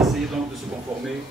Essayer donc de se conformer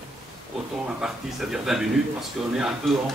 au temps imparti, c'est-à-dire 20 minutes, parce qu'on est un peu, en,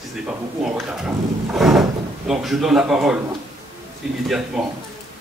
si ce n'est pas beaucoup, en retard. Donc je donne la parole immédiatement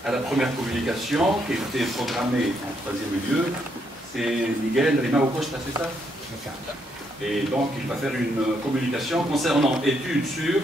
à la première communication qui était programmée en troisième lieu. C'est Miguel Rima Ocosta, c'est ça? Et donc il va faire une communication concernant études sur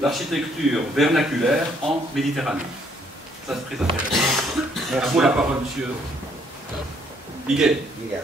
l'architecture vernaculaire en Méditerranée. Ça c'est très intéressant. Merci. À vous la parole, monsieur Miguel. Miguel.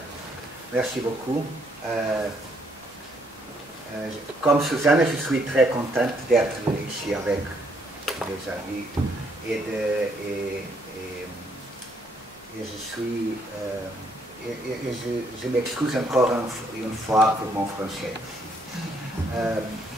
Merci beaucoup. Euh, euh, comme Suzanne, je suis très contente d'être ici avec les amis et, je suis euh, je, m'excuse encore un- une fois pour mon français.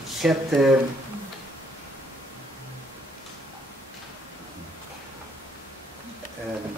Cette, euh, Euh,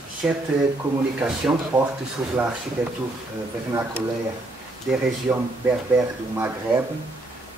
cette communication porte sur l'architecture euh, vernaculaire des régions berbères du Maghreb,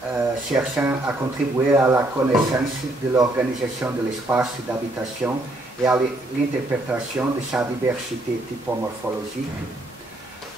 euh, cherchant à contribuer à la connaissance de l'organisation de l'espace d'habitation et à l'interprétation de sa diversité typomorphologique.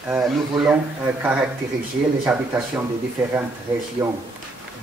Euh, nous voulons euh, caractériser les habitations des différentes régions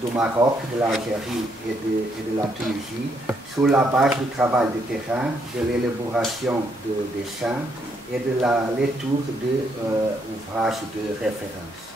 du Maroc, de l'Algérie et de, de la Tunisie sur la base du travail de terrain, de l'élaboration de dessins et de la lecture d'ouvrages de référence.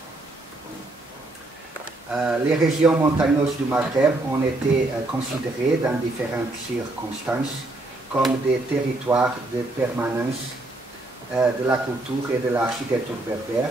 Euh, les régions montagneuses du Maghreb ont été euh, considérées dans différentes circonstances comme des territoires de permanence euh, de la culture et de l'architecture berbère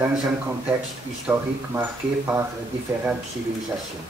dans un contexte historique marqué par différentes civilisations.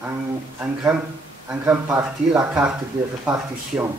En, en grand- en grande partie, la carte de répartition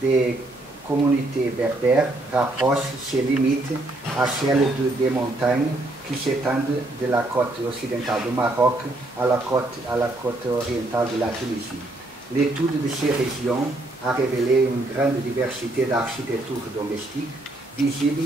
des communautés berbères rapproche ses limites à celles de- des montagnes qui s'étendent de la côte occidentale du Maroc à la côte, à la côte orientale de la Tunisie. L'étude de ces régions a révélé une grande diversité d'architecture domestique visible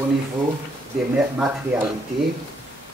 au niveau des ma- matérialités,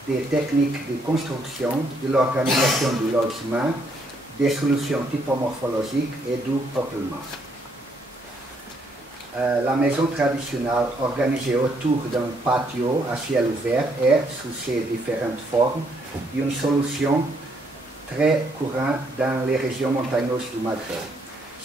des techniques de construction, de l'organisation du logement, des solutions typomorphologiques et du peuplement. Euh, la maison traditionnelle organisée autour d'un patio à ciel ouvert est, sous ses différentes formes, une solution très courante dans les régions montagneuses du Maghreb.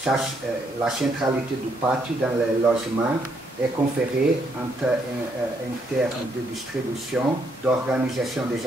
Euh, la centralité du patio dans le logement est conférée en, en termes de distribution, d'organisation des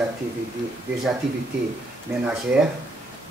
activités, ménagères,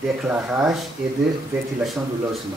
d'éclairage et de ventilation du logement.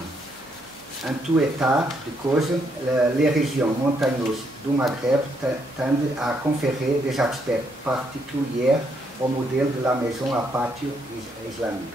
En tout état de cause, le- les régions montagneuses du Maghreb te- tendent à conférer des aspects particuliers au modèle de la maison à patio is- islamique.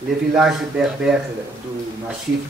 Les villages berbères du massif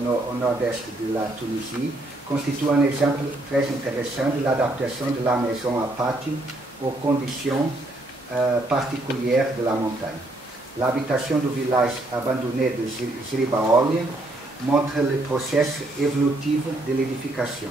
nord- au nord-est de la Tunisie, constituent un exemple très intéressant de l'adaptation de la maison à patio aux conditions euh, particulières de la montagne. L'habitation du village abandonné de Zribaoli montre le processus évolutif de l'édification,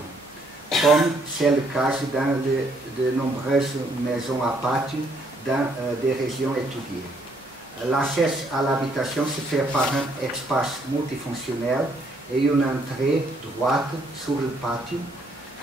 comme c'est le cas dans de, nombreuses maisons à patio dans euh, des régions étudiées. L'accès à l'habitation se fait par un espace multifonctionnel et une entrée droite sur le patio,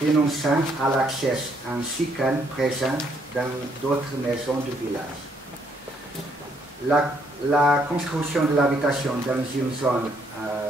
renonçant à l'accès en chicane présent dans d'autres maisons du village. La, construction de l'habitation dans une zone euh,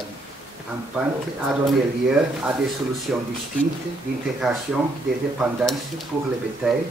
en pente a donné lieu à des solutions distinctes d'intégration des dépendances pour le bétail,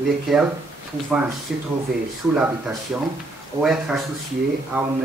lesquelles pouvant se trouver sous l'habitation ou être associées à un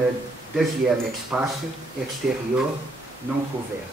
deuxième espace extérieur non couvert.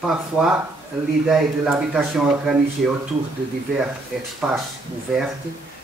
Parfois, l'idée de l'habitation organisée autour de divers espaces ouverts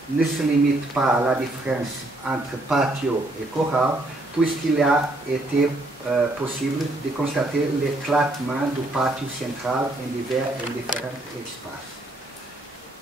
ne se limite pas à la différence entre patio et chorale, puisqu'il a été euh, possible de constater l'éclatement du patio central en divers et différents espaces.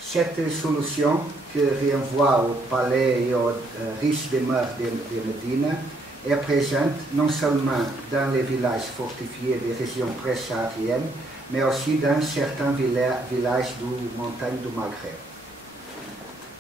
Cette solution, que renvoie au palais et aux euh, riches demeures de, de Médine, est présente non seulement dans les villages fortifiés des régions pré-sahariennes, mais aussi dans certains villa- villages du montagne du Maghreb.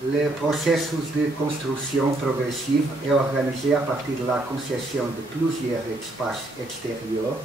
Le processus de construction progressive est organisé à partir de la concession de plusieurs espaces extérieurs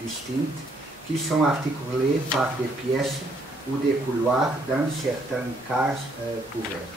distincts qui sont articulés par des pièces ou des couloirs dans certains cas euh, couverts.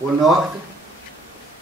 Au nord,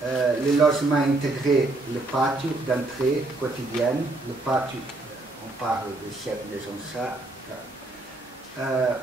euh, le logement intégré, le patio d'entrée quotidienne, le patio, on parle de maison-là, euh,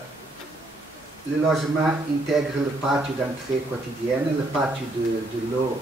le logement intègre le patio d'entrée quotidienne, le patio de, de l'eau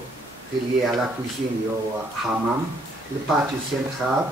relié à la cuisine et au hammam, le patio central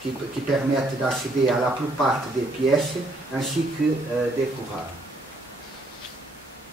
qui, qui permettent d'accéder à la plupart des pièces ainsi que euh, des courants.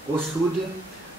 Au sud,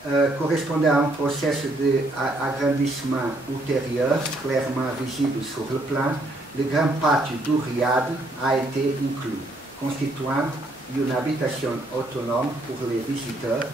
euh, correspondait à un processus d'agrandissement ultérieur clairement visible sur le plan, le grand patio du Riad a été inclus, constituant une habitation autonome pour les visiteurs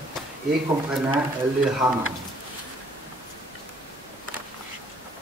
et comprenant le hammam,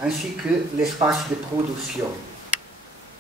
ainsi que l'espace de production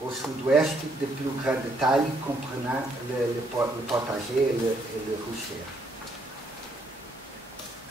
au sud-ouest de plus grande taille comprenant le, potager et le, et le.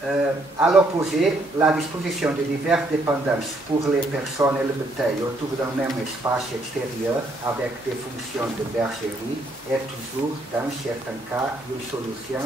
Euh, à l'opposé, la disposition de diverses dépendances pour les personnes bétail autour d'un même espace extérieur avec des fonctions de bergerie est toujours, dans certains cas, une solution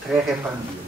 très répandue.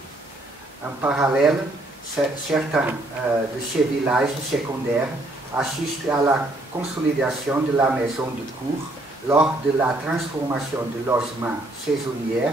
En parallèle, certains euh, de ces villages secondaires assistent à la consolidation de la maison de cour lors de la transformation de logement saisonnier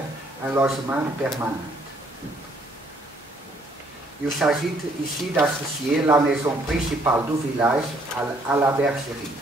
en logement permanent. Il s'agit ici d'associer la maison principale du village à la bergerie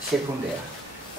secondaire,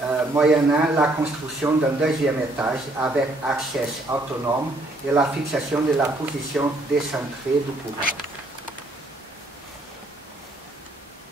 euh, moyennant la construction d'un deuxième étage avec accès autonome et la fixation de la position décentrée du pouvoir.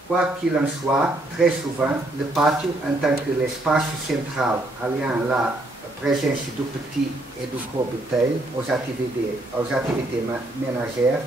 Quoi qu'il en soit, très souvent, le patio, en tant que l'espace central alliant la présence du petit et du gros bétail aux activités, aux activités ménagères,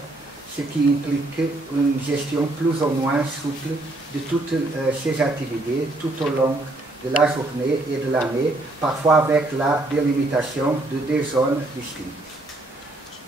ce qui implique une gestion plus ou moins souple de toutes euh, ces activités tout au long de la journée et de l'année, parfois avec la délimitation de deux zones distinctes.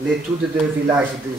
L'étude du village de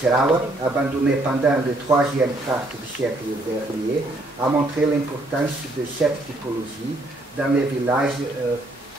Zerawa, abandonné pendant le troisième quart du siècle dernier, a montré l'importance de cette typologie dans les villages euh,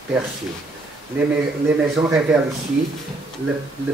percés. Les, maisons révèlent ici le,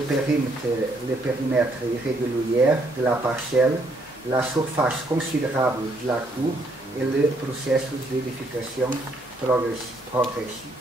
périmètre, irrégulier de la parcelle, la surface considérable de la cour et le processus d'édification progressive.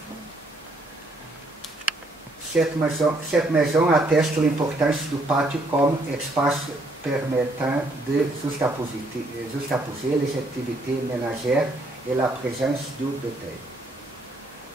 Cette maison, cette maison atteste l'importance du patio comme espace permettant de juxtaposer les activités ménagères et la présence du bétail.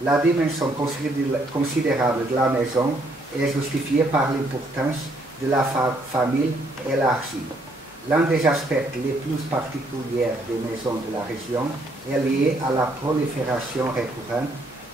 La dimension considérable de la maison est justifiée par l'importance de la fa famille élargie. L'un des aspects les plus particuliers des maisons de la région est lié à la prolifération récurrente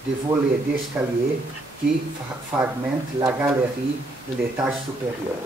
de volets d'escalier qui fragmentent la galerie de l'étage supérieur.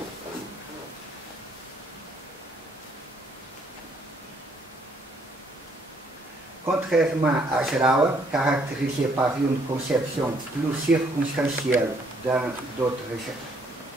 Contrairement à Grauer, caractérisé par une conception plus circonstancielle dans d'autres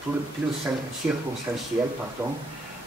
plus, circonstancielle, pardon,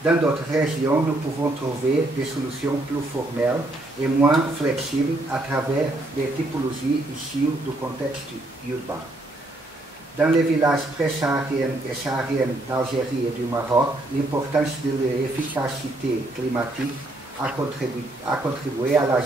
dans d'autres régions, nous pouvons trouver des solutions plus formelles et moins flexibles à travers des typologies issues du contexte urbain. Dans les villages pré-sahariens et sahariens d'Algérie et du Maroc, l'importance de l'efficacité climatique a contribué, à la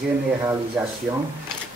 généralisation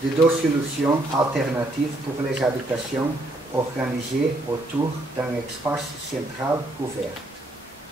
de deux solutions alternatives pour les habitations organisées autour d'un espace central couvert,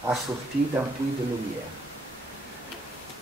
assorti d'un puits de lumière.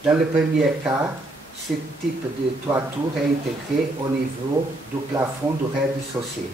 Dans le premier cas, ce type de toiture est intégré au niveau du plafond du rez-de-chaussée,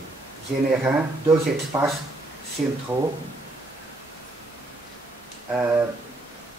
générant deux espaces centraux euh,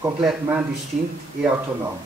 complètement distincts et autonomes.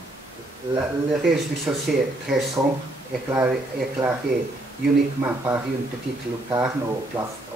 Le reste du est très sombre, éclairé, éclairé, uniquement par une petite lucarne au,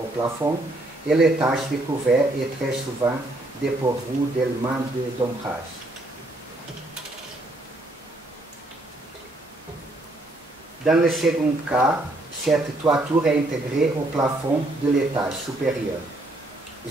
au plafond, et l'étage découvert est très souvent dépourvu d'éléments d'ombrage. Dans le second cas, cette toiture est intégrée au plafond de l'étage supérieur.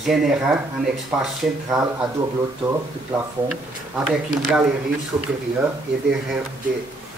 Générant un espace central à double hauteur du plafond avec une galerie supérieure et des,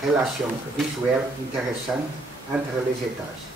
relations visuelles intéressantes entre les étages.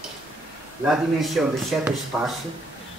La dimension de cet espace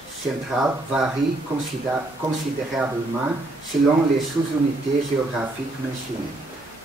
central varie considérablement selon les sous-unités géographiques mentionnées.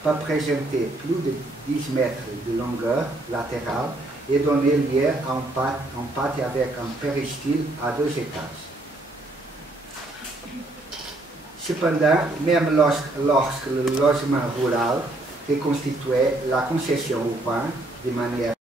Peut présenter plus de 10 mètres de longueur latérale et donner lieu à un pâté avec un péristyle à deux étages. Cependant, même lorsque, le logement rural reconstituait la concession urbaine de manière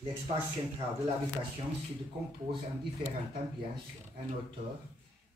L'espace central de l'habitation se décompose en différentes ambiances en hauteur.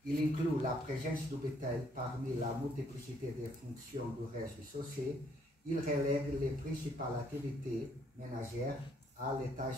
Il inclut la présence du bétail parmi la multiplicité des fonctions du reste sociaux. Il relègue les principales activités ménagères à l'étage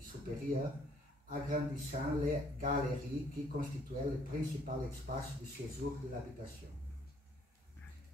supérieur, agrandissant les galeries qui constituaient le principal espace de séjour de l'habitation.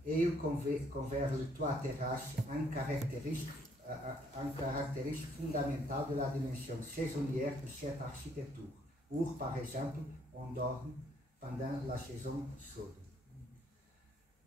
Et il converge le toit terrasse en caractéristique un caractéristique fondamental de la dimension saisonnière de cette architecture, où, par exemple, on dort pendant la saison chaude.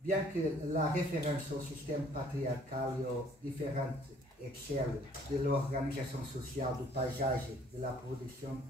Bien que la référence au système patriarcal et aux différentes échelles de l'organisation sociale du paysage de la production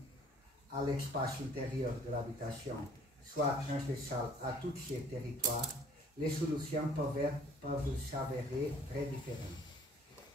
à l'espace intérieur de l'habitation soit transversale à tous ces territoires, les solutions peuvent, s'avérer très différentes.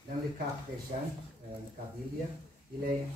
Dans le cas présent, euh, Kabylia, il est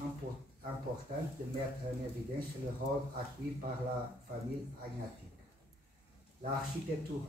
important de mettre en évidence le rôle acquis par la famille agnatique. L'architecture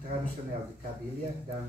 traditionnelle de Kabylia dans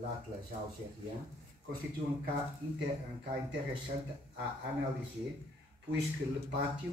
l'Atlas algérien constitue un cas, un cas intéressant à analyser puisque le patio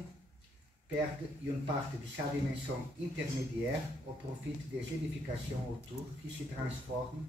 perd une partie de sa dimension intermédiaire au profit des édifications autour qui se transforment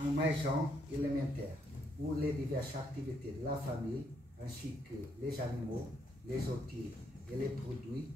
en maison élémentaire où les diverses activités de la famille ainsi que les animaux, les outils et les produits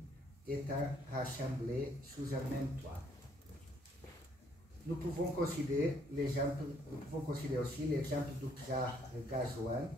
étaient rassemblés sous un même toit. Nous pouvons considérer, nous pouvons considérer aussi l'exemple du Tsar Gazouan.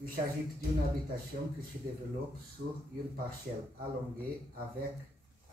Il s'agit d'une habitation qui se développe sur une parcelle allongée avec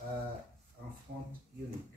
euh, un front unique.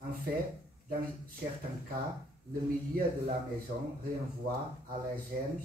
En fait, dans certains cas, le milieu de la maison renvoie à la gêne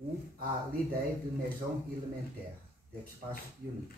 ou à l'idée de maison élémentaire, d'espace unique,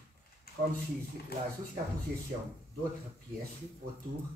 comme si la juxtaposition d'autres pièces autour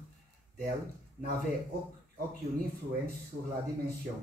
d'elle n'avait aucune influence sur la dimension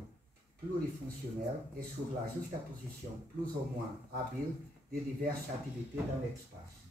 plurifonctionnelle et sur la juxtaposition plus ou moins habile des diverses activités dans l'espace.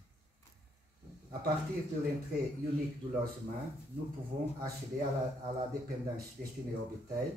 À partir de l'entrée unique du logement, nous pouvons accéder à la, dépendance destinée au bétail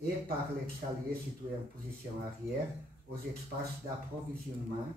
et par l'escalier situé en position arrière aux espaces d'approvisionnement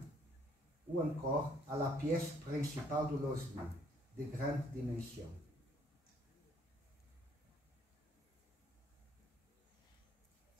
ou encore à la pièce principale du logement de grande dimension.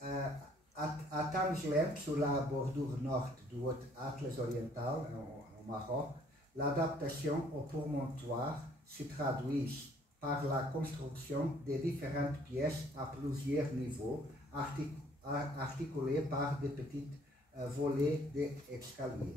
Euh, à, à sur la bordure nord du Haut-Atlas oriental, au Maroc, L'adaptation au promontoire se traduit par la construction de différentes pièces à plusieurs niveaux, articulées par de petites euh, volets d'escalier.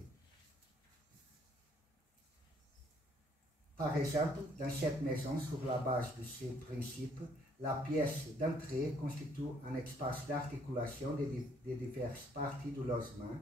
Par exemple, dans cette maison, sur la base de ce principe, la pièce d'entrée constitue un espace d'articulation des diverses parties du logement,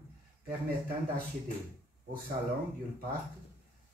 permettant d'accéder au salon d'une part,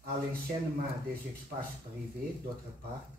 à l'enchaînement des espaces privés d'autre part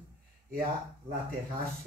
et à la terrasse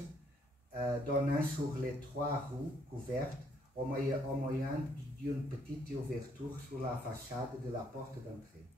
euh, donnant sur les trois roues couvertes au moyen, au moyen d'une petite ouverture sur la façade de la porte d'entrée.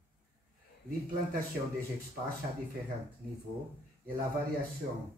L'implantation des espaces à différents niveaux et la variation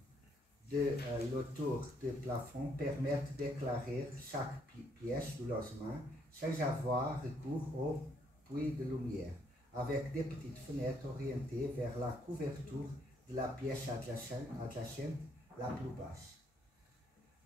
de euh, l'autour du plafond permettent d'éclairer chaque pièce du logement sans avoir recours au puits de lumière avec des petites fenêtres orientées vers la couverture de la pièce adjacente, la plus basse.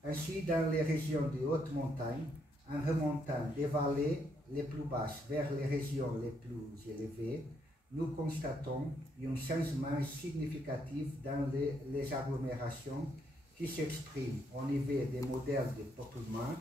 Ainsi, dans les régions de haute montagne, en remontant des vallées les plus basses vers les régions les plus élevées, nous constatons un changement significatif dans les, agglomérations qui s'expriment au niveau des modèles de peuplement,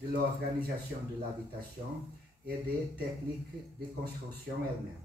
de l'organisation de l'habitation et des techniques de construction elles-mêmes.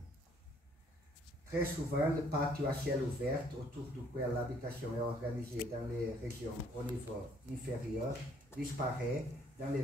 Très souvent, le patio à ciel ouvert autour duquel l'habitation est organisée dans les régions au niveau inférieur disparaît dans les,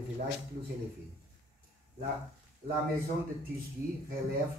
villages plus élevés. La, la maison de Tisli relève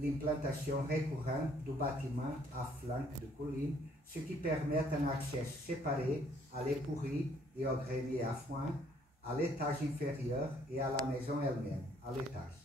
l'implantation récurrente du bâtiment à flanc de colline, ce qui permet un accès séparé à l'épourri et au grenier à foin, à l'étage inférieur et à la maison elle-même, à l'étage.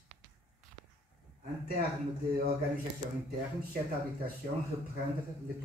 En termes d'organisation interne, cette habitation reprend le,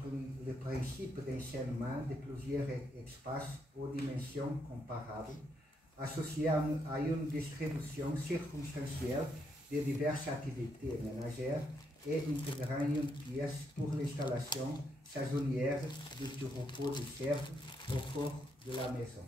le principe d'enchaînement de plusieurs espaces aux dimensions comparables, associés à une distribution circonstancielle de diverses activités ménagères et intégrant une pièce pour l'installation saisonnière du repos de chèvres au cours de la maison.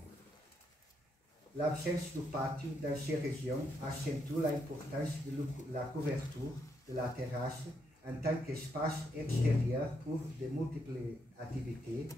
L'absence du patio dans ces régions accentue l'importance de la couverture de la terrasse en tant qu'espace extérieur pour de multiples activités,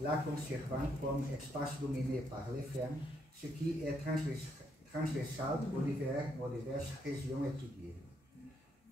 la conservant comme espace dominé par les fermes, ce qui est transversal aux, diverses régions étudiées.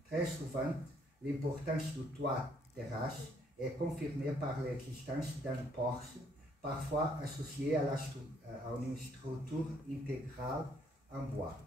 Très souvent, l'importance du toit terrasse est confirmée par l'existence d'un porche parfois associé à, à une structure intégrale en bois.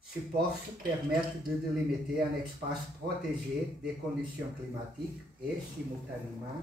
Ces porches permettent de délimiter un espace protégé des conditions climatiques et simultanément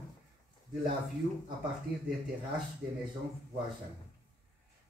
de la vue à partir des terrasses des maisons voisines.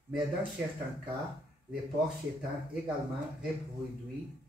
Mais dans certains cas, les porches étant également reproduits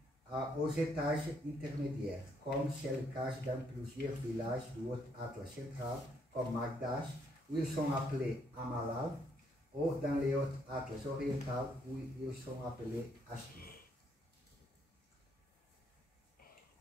aux étages intermédiaires, comme c'est le cas dans plusieurs villages du Haut-Atlas central, comme Magdas, où ils sont appelés Amalal, ou dans les Haut-Atlas oriental, où ils sont appelés Ashkif.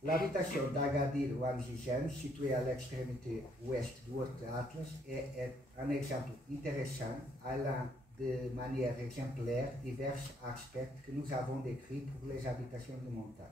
L'habitation d'Agadir ou Anzigen, située à l'extrémité ouest du Haut-Atlas, est, est, un exemple intéressant allant de manière exemplaire divers aspects que nous avons décrits pour les habitations de montagne.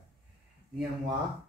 Néanmoins,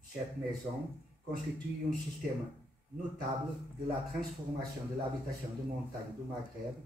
cette maison constitue un système notable de la transformation de l'habitation de montagne du Maghreb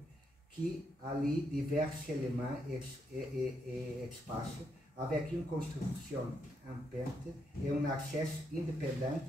qui allie divers éléments et espaces avec une construction en pente et un accès indépendant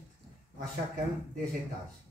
à chacun des étages.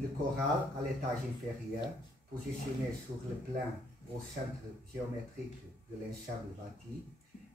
Le choral à l'étage inférieur positionné sur le plan au centre géométrique de l'ensemble bâti,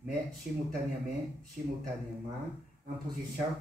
mais simultanément, simultanément en, position,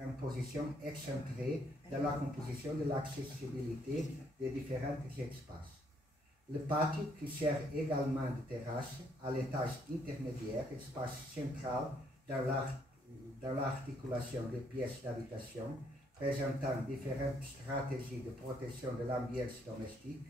en position excentrée dans la composition de l'accessibilité des différents espaces. Le patio, qui sert également de terrasse à l'étage intermédiaire, espace central dans l'articulation des pièces d'habitation, présentant différentes stratégies de protection de l'ambiance domestique,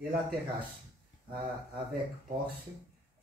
et la terrasse euh, avec porche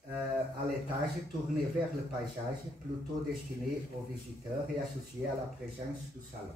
euh, à l'étage tournée vers le paysage, plutôt destiné aux visiteurs et associé à la présence du salon.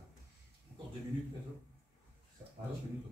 Encore deux minutes, Pedro? Minutes.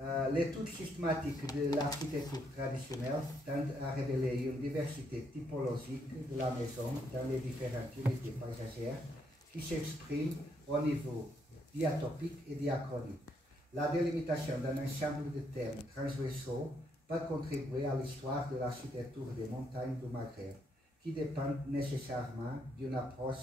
Euh, L'étude systématique de l'architecture traditionnelle tend à révéler une diversité typologique de la maison dans les différentes unités paysagères qui s'expriment au niveau diatopique et diachronique. La délimitation d'un ensemble de thèmes transversaux peut contribuer à l'histoire de l'architecture des montagnes du Maghreb, qui dépend nécessairement d'une approche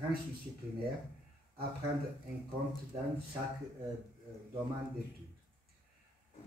transdisciplinaire à prendre en compte dans chaque euh, euh, domaine d'étude.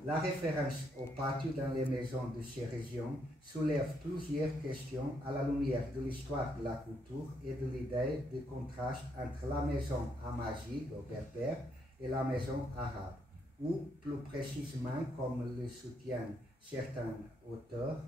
La référence au patio dans les maisons de ces régions soulève plusieurs questions à la lumière de l'histoire de la culture et de l'idée de contraste entre la maison amazigue au berbère et la maison arabe, ou plus précisément, comme le soutiennent certains auteurs,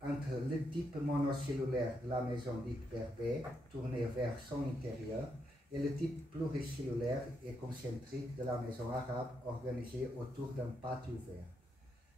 entre le type monocellulaire de la maison dite berbère, tournée vers son intérieur, et le type pluricellulaire et concentrique de la maison arabe organisée autour d'un patio ouvert.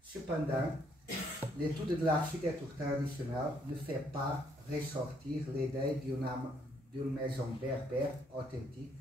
Cependant, l'étude de l'architecture traditionnelle ne fait pas ressortir l'idée d'une maison berbère authentique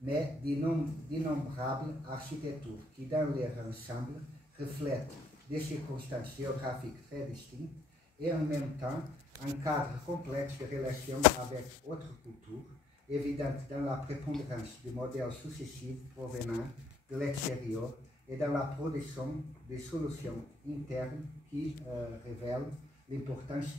mais d'innombrables architectures qui, dans leur ensemble, reflètent des circonstances géographiques très distinctes et en même temps un cadre complexe de relations avec autres cultures, évidente dans la prépondérance de modèles successifs provenant de l'extérieur et dans la production de solutions internes qui euh, révèlent l'importance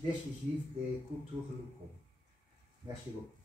décisive des cultures locales. Merci beaucoup.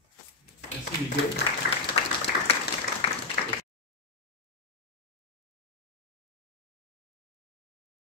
Merci Miguel.